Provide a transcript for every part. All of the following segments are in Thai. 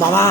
มาม่า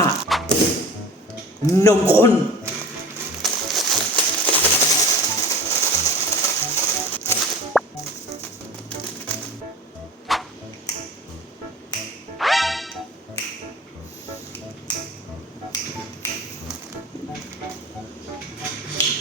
นมข้น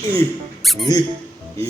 อีอีอี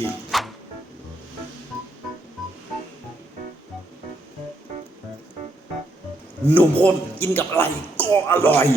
นมข้นกินกับอะไรก็อร่อย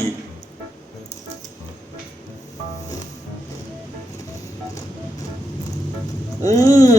อืม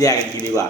แยกกันกินดีกว่า